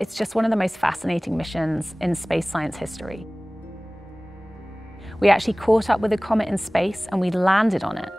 It's just one of the most fascinating missions in space science history. We actually caught up with a comet in space and we landed on it.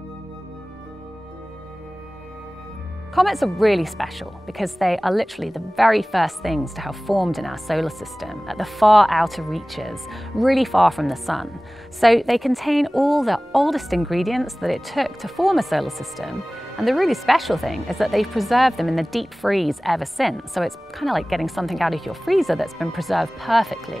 Comets are really special because they are literally the very first things to have formed in our solar system at the far outer reaches, really far from the sun. So they contain all the oldest ingredients that it took to form a solar system. And the really special thing is that they've preserved them in the deep freeze ever since. So it's kind of like getting something out of your freezer that's been preserved perfectly.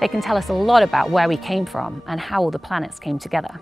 They can tell us a lot about where we came from and how all the planets came together.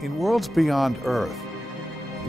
In worlds beyond Earth,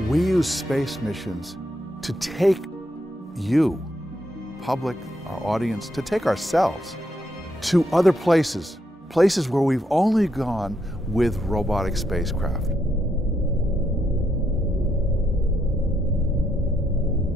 we use space missions to take you, public, our audience, to take ourselves to other places, places where we've only gone with robotic spacecraft.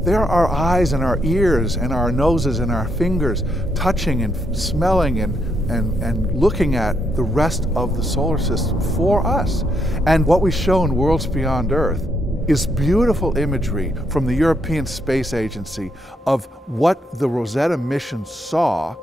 There are our eyes and our ears and our noses and our fingers touching and smelling and, and, and looking at the rest of the solar system for us. And what we show in Worlds Beyond Earth is beautiful imagery from the European Space Agency of what the Rosetta mission saw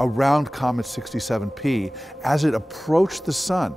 around Comet 67P as it approached the Sun.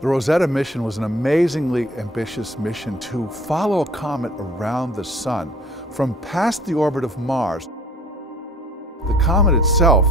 The Rosetta mission was an amazingly ambitious mission to follow a comet around the Sun from past the orbit of Mars. The comet itself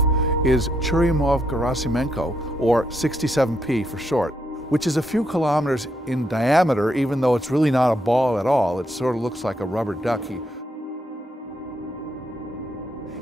is Churyumov-Gerasimenko, or 67P for short which is a few kilometers in diameter, even though it's really not a ball at all. It sort of looks like a rubber ducky.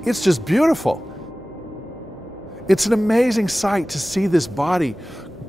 It's just beautiful. It's an amazing sight to see this body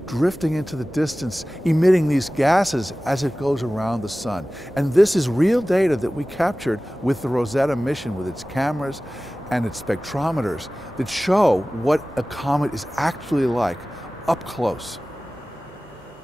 drifting into the distance, emitting these gases as it goes around the sun. And this is real data that we captured with the Rosetta mission with its cameras and its spectrometers that show what a comet is actually like up close.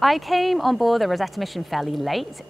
I came on board the Rosetta mission fairly late.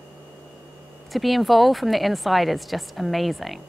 To be involved from the inside is just amazing.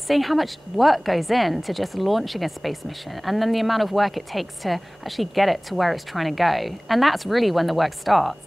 Seeing how much work goes in to just launching a space mission and then the amount of work it takes to actually get it to where it's trying to go. And that's really when the work starts.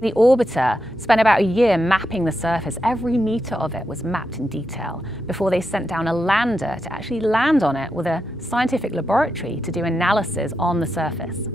The orbiter spent about a year mapping the surface. Every meter of it was mapped in detail before they sent down a lander to actually land on it with a scientific laboratory to do analysis on the surface.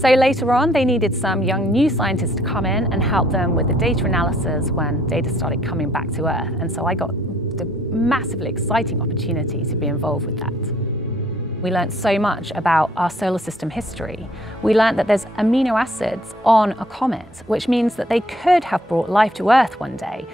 So later on, they needed some young new scientists to come in and help them with the data analysis when data started coming back to Earth. And so I got the massively exciting opportunity to be involved with that. We learned so much about our solar system history. We learned that there's amino acids on a comet, which means that they could have brought life to Earth one day.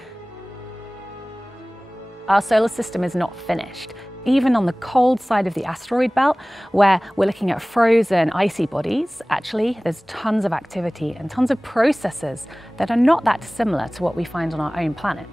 Our solar system is not finished even on the cold side of the asteroid belt, where we're looking at frozen icy bodies, actually there's tons of activity and tons of processes that are not that dissimilar to what we find on our own planet.